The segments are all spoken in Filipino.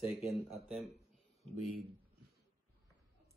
second attempt with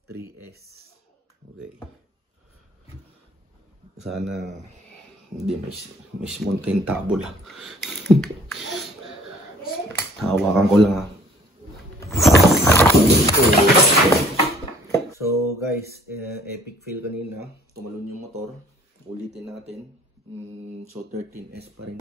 3S. Okay. Sana hindi may, may mountain tabula. Hawakan ko lang ha. So guys, eh, epic fail kanina. Tumalon yung motor. Ulitin natin. Mm, so 13S pa rin.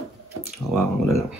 Hawakan ko na lang.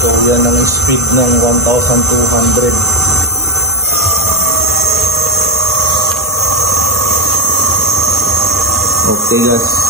So yan ang speed ng 1,200. Okay guys.